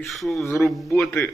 Прийшов з роботи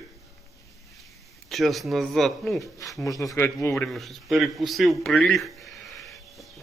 час назад, ну, можна сказати, вовремя щось перекусив, приліг.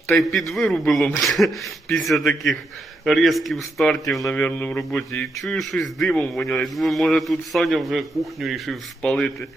Та й підвирубило мене після таких різких стартів, напевно, в роботі. І чую щось димом воняє. Думаю, може тут Саня вже кухню рішив спалити.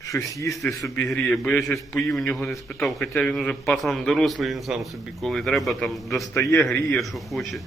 Щось їсти собі гріє, бо я щось поїв у нього не спитав, хоча він уже пацан дорослий, він сам собі, коли треба, там достає, гріє, що хоче.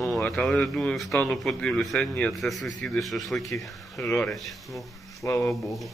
От, але думаю, встану подивлюся. Ні, це сусіди шашлики жарять. Ну, слава Богу.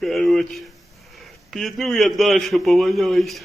Коротше. Піду я далі поваляюся.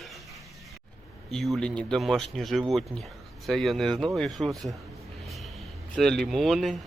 Юліні домашні животні. Це я не знаю, що це. Це лімони.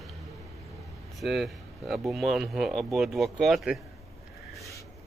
Це або манго, або адвокати.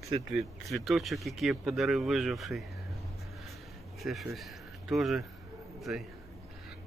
Це цвіточок, який я подарив виживший. Це щось теж цей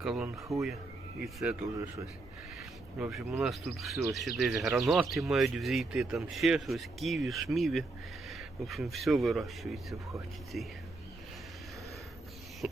каланхуя. І це теж щось. В общем, у нас тут все, ще десь гранати мають взійти, там ще щось, ківі, шміві. В общем, все вирощується в хаті цій.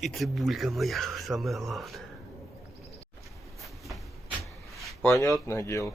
І цибулька моя, саме головне. Понятное дело.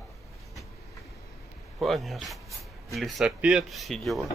Понятно. Лісопед, всі діла.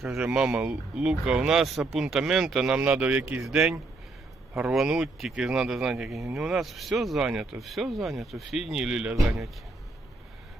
Каже, мама, Лука, у нас апунтамента, нам треба в якийсь день рвануть, тільки треба знати. Ну, у нас все зайнято, все зайнято, всі дні Ліля зайняті.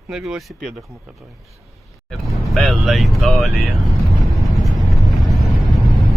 На велосипедах ми катаємося. Белла Італія.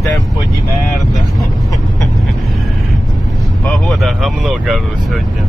Темпо ді мерда. Погода гамно, кажу, сьогодні.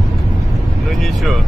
Ну нічого.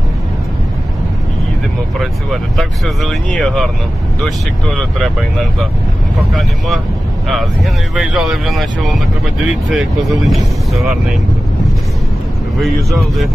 Їдемо працювати. Так все зеленіє гарно. Дощик теж треба іноді. Поки нема. А, з виїжджали вже почало накропити. Дивіться, як позеленіло, все гарненько. Виїжджали,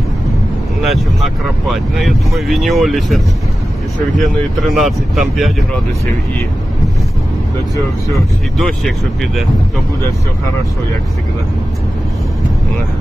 почав накрапати. Ну я думаю, Вініолі ще, і ще 13, там 5 градусів і до цього все. І дощ, якщо піде, то буде все хорошо, як завжди.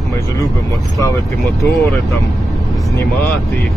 Ми ж любимо ставити мотори, там, знімати їх,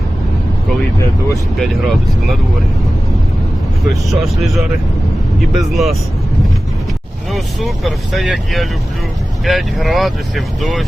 коли йде дощ 5 градусів на дворі. Хтось шашлі жарить і без нас. Супер, все як я люблю. 5 градусів, дощ.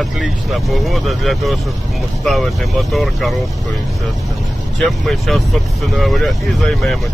Отлична погода для того, щоб ставити мотор, коробку і все. Чим ми зараз, собственно говоря, і займемось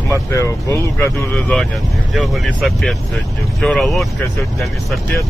з Матео, бо Лука дуже зайнятий. В нього лісопед сьогодні. Вчора лодка, сьогодні лісопед.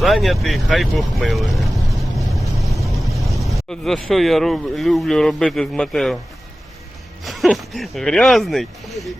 Зайнятий, хай Бог милує. От за що я люблю робити з Матео? Грязний.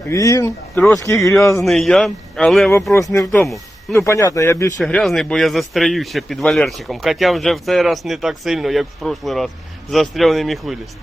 Він трошки грязний я, але вопрос не в тому. Ну, понятно, я більше грязний, бо я застряю ще під Валерчиком. Хоча вже в цей раз не так сильно, як в прошлий раз. Застряв не міг вилізти.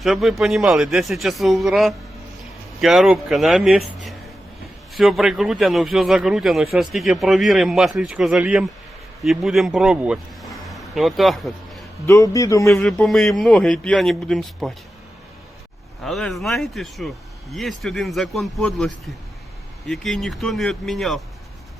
Щоб ви розуміли, 10 часов утра, коробка на місці. Все прикрутено, все закрутено. Зараз тільки провіримо, масличко зальємо і будемо пробувати. Отак от. До обіду ми вже помиємо ноги і п'яні будемо спати. Але знаєте що? Є один закон подлості, який ніхто не відміняв.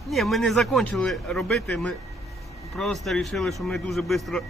Ні, ми не закінчили робити, ми просто вирішили, що ми дуже швидко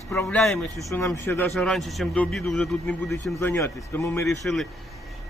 справляємося, що нам ще навіть раніше, ніж до обіду, вже тут не буде чим зайнятися. Тому ми вирішили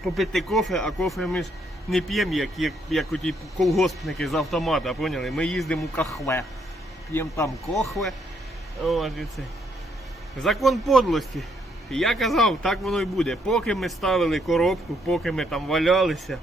попити кофе, а кофе ми ж не п'ємо, як, як, як оті колгоспники з автомата, поняли? Ми їздимо у кахве. П'ємо там кохве. І це. Закон подлості. Я казав, так воно і буде. Поки ми ставили коробку, поки ми там валялися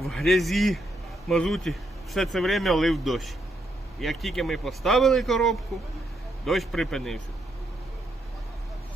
в грязі, мазуті, все це время лив дощ. Як тільки ми поставили коробку, дощ припинився.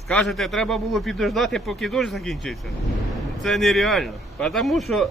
Скажете, треба було підождати, поки дощ закінчиться. Це нереально. Тому що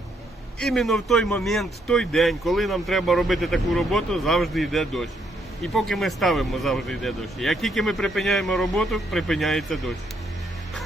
іменно в той момент, в той день, коли нам треба робити таку роботу, завжди йде дощ. І поки ми ставимо, завжди йде дощ. Як тільки ми припиняємо роботу, припиняється дощ.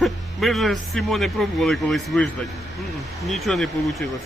Ми вже з Сімони пробували колись виждати. Нічого не вийшло.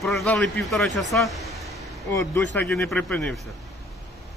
Прождали півтора часа, от дощ так і не припинився.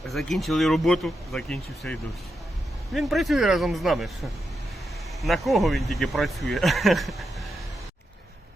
Закінчили роботу, закінчився і дощ. Він працює разом з нами. На кого він тільки працює?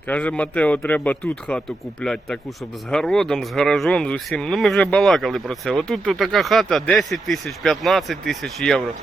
Каже Матео, треба тут хату купляти, таку, щоб з городом, з гаражом, з усім. Ну ми вже балакали про це. Отут тут така хата 10 тисяч, 15 тисяч євро.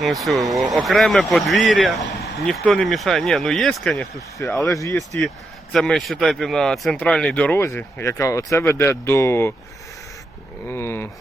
Ну все, окреме подвір'я, ніхто не мішає. Ні, ну є, звісно, все, але ж є ті, це ми вважайте на центральній дорозі, яка оце веде до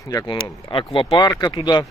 як воно, аквапарка туди.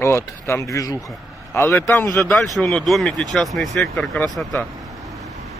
От, там двіжуха. Але там вже далі воно домики, частний сектор, красота.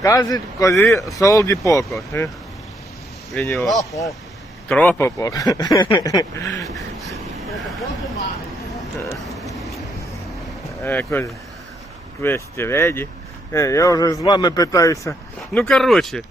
Кажуть, козі солді поко. Е? Охо. Тропо поко. Якось квесті веді. Е, Я вже з вами питаюся. Ну коротше,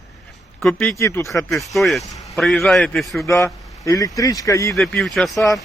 копійки тут хати стоять. Приїжджаєте сюди, електричка їде півчаса,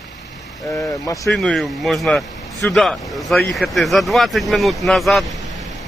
е, машиною можна сюди заїхати за 20 минут назад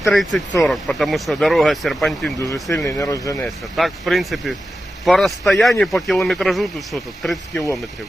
30-40, тому що дорога серпантин дуже сильний, не розженешся. Так, в принципі, по розстоянню, по кілометражу тут що тут, 30 кілометрів.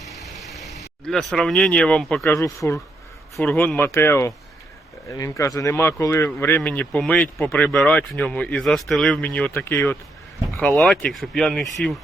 Для сравнення я вам покажу фур, фургон Матео. Він каже, нема коли времени помить, поприбирати в ньому і застелив мені отакий от халатик, щоб я не сів,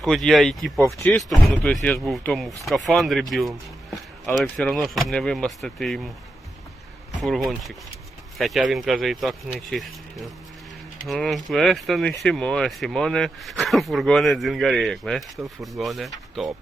хоч я і типу в чистому, ну тобто я ж був в тому в скафандрі білому, але все одно, щоб не вимастити йому фургончик. Хоча він каже і так не чистий. Ну, Questo не Сімоне, Сімоне фургоне дзингареє, questo фургоне топ.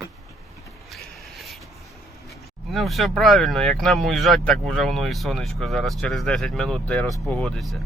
Ну все правильно, як нам уїжджати, так уже воно і сонечко зараз через 10 минут та й розпогодиться.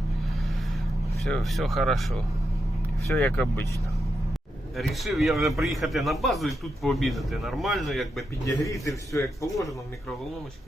Все, все хорошо. Все як обично. Рішив я вже приїхати на базу і тут пообідати нормально, якби підігріти, все як положено в мікроволновочці.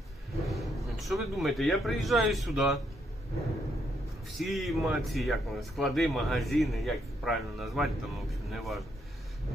Що ви думаєте, я приїжджаю сюди. Всі ці як склади, магазини, як їх правильно назвати, там, в общем, не важно.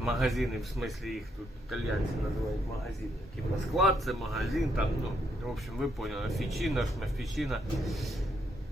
Магазини, в смислі їх тут італійці називають магазини. Типа склад це магазин, там, ну, в общем, ви поняли, офіцина, шмафічина.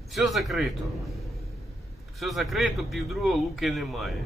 Все закрито. Все закрито, півдругого луки немає.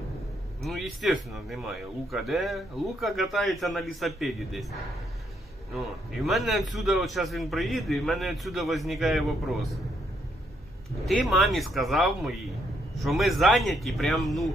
Ну, естественно, немає. Лука де? Лука катається на лісопеді десь. Ну, і в мене отсюда, от зараз він приїде, і в мене отсюда виникає вопрос. Ти мамі сказав моїй, що ми зайняті, прям, ну,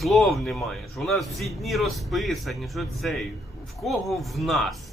слов немає, що у нас всі дні розписані, що це. В кого в нас?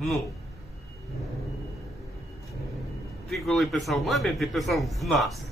Ну. Ти коли писав мамі, ти писав в нас.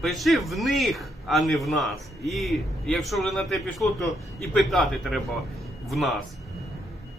Пиши в них, а не в нас. І якщо вже на те пішло, то і питати треба в нас.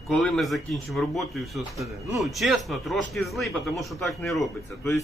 Коли ми закінчимо роботу і все остальне. Ну, чесно, трошки злий, тому що так не робиться. Тобто,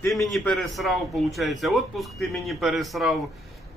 ти мені пересрав, виходить, відпуск, ти мені пересрав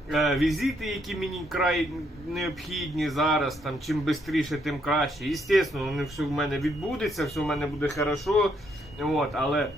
візити, які мені край необхідні зараз. Там, чим швидше, тим краще. Звісно, вони все в мене відбудеться, все в мене буде хорошо. От, але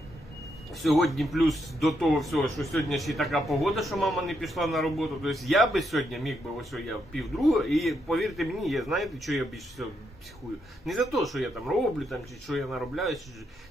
Сьогодні плюс до того всього, що сьогодні ще й така погода, що мама не пішла на роботу. Тобто я би сьогодні міг би ось я пів другого, і повірте мені, я знаєте, що я більше всього психую. Не за те, що я там роблю, там, чи що я наробляю. Чи...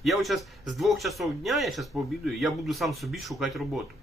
Я зараз з двох часов дня, я зараз пообідаю, я буду сам собі шукати роботу.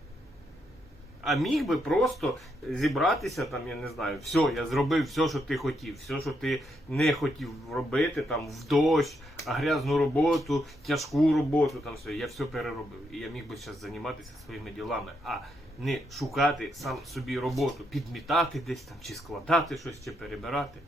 А міг би просто зібратися, там, я не знаю, все, я зробив все, що ти хотів, все, що ти не хотів робити, там, в дощ, грязну роботу, тяжку роботу, там все, я все переробив. І я міг би зараз займатися своїми ділами, а не шукати сам собі роботу, підмітати десь там, чи складати щось, чи перебирати.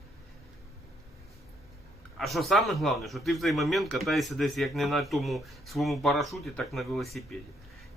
А що саме головне, що ти в цей момент катаєшся десь як не на тому своєму парашуті, так на велосипеді.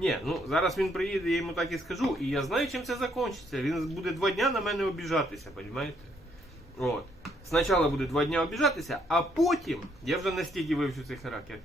Ні, ну зараз він приїде, я йому так і скажу, і я знаю, чим це закінчиться. Він буде два дня на мене обіжатися, розумієте? От. Спочатку буде два дня обіжатися, а потім, я вже настільки вивчу цей характер,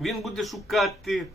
він буде шукати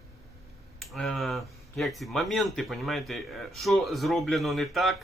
е, як ці моменти, розумієте, е, що зроблено не так,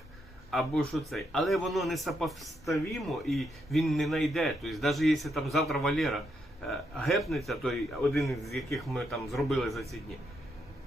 або що це. Але воно не сопоставимо і він не знайде. Тобто, навіть якщо там завтра Валера е, гепнеться, той один з яких ми там зробили за ці дні.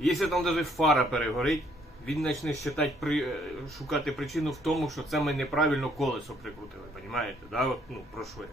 Якщо там навіть фара перегорить, він почне считати, при, е, шукати причину в тому, що це ми неправильно колесо прикрутили, розумієте? Да? Ну, про що я.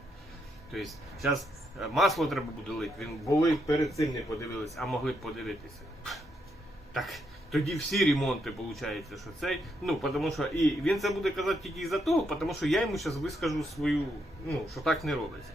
Тобто, зараз масло треба буде лити, він були перед цим не подивились, а могли б подивитися. Так, тоді всі ремонти, виходить, що цей. Ну, тому що і він це буде казати тільки із-за того, тому що я йому зараз вискажу свою, ну, що так не робиться.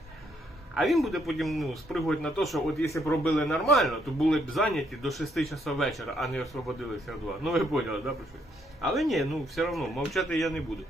А він буде потім ну, спригувати на те, що от якщо б робили нормально, то були б зайняті до 6 часов вечора, а не освободилися 2. Ну ви поняли, да, про? Але ні, ну все одно, мовчати я не буду.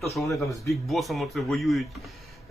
То, що вони там з бікбосом оце воюють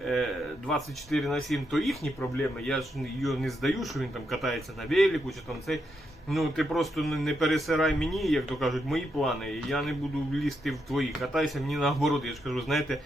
е, 24 на 7, то їхні проблеми. Я ж його не здаю, що він там катається на велику чи там цей. Ну, ти просто не пересирай мені, як то кажуть, мої плани, я не буду лізти в твої. Катайся мені наоборот. Я ж кажу, знаєте.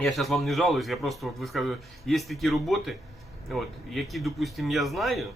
Я зараз вам не жалуюсь, я просто от висказую, є такі роботи, от, які, допустим, я знаю,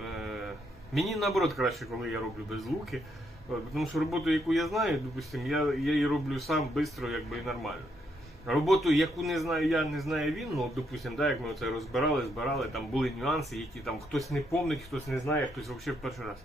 Е, мені наоборот краще, коли я роблю без луки. От, Тому що роботу, яку я знаю, допустим, я, я її роблю сам швидко, якби і нормально. Роботу, яку не знаю я, не знаю він, ну, допустим, да, як ми це розбирали, збирали, там були нюанси, які там хтось не помнить, хтось не знає, хтось взагалі в перший раз.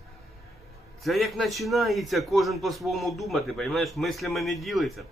Це як починається кожен по-своєму думати, розумієш, мислями не ділиться.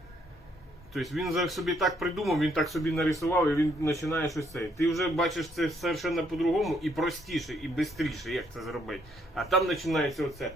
Тобто він собі так придумав, він так собі нарисував і він починає щось це. Ти вже бачиш це совершенно по-другому і простіше, і швидше, як це зробити. А там починається оце.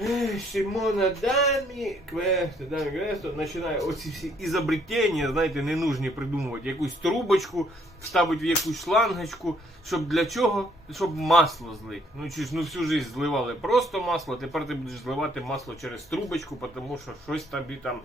Ех, Симона Дамі, квесто, Дамі квесто, починає оці всі ізобретення, знаєте, ненужні придумувати. Якусь трубочку, вставити в якусь шлангочку, щоб для чого? Щоб масло злити. Ну чи ж ну всю жизнь зливали просто масло, тепер ти будеш зливати масло через трубочку, тому що щось тобі там,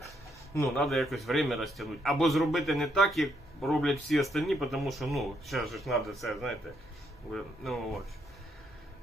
ну, треба якось время розтягнути. Або зробити не так, як роблять всі остальні, тому що, ну, зараз ж треба це, знаєте, ну ось.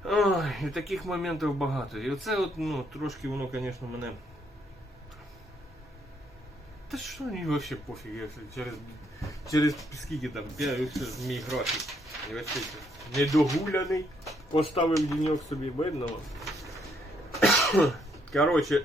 Ой, і таких моментів багато. І оце от, ну, трошки воно, звісно, мене. Та що мені вообще пофіг, я через, через скільки там, я мій графік. І вообще це недогуляний. Поставив денек собі, видно. Короче,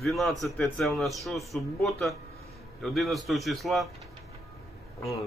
12 це у нас що? Субота, 11 числа.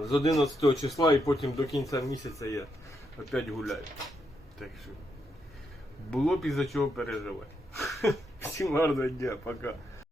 З 11 числа і потім до кінця місяця я опять гуляю. Так що було б із-за чого переживати. Всім гарного дня, пока.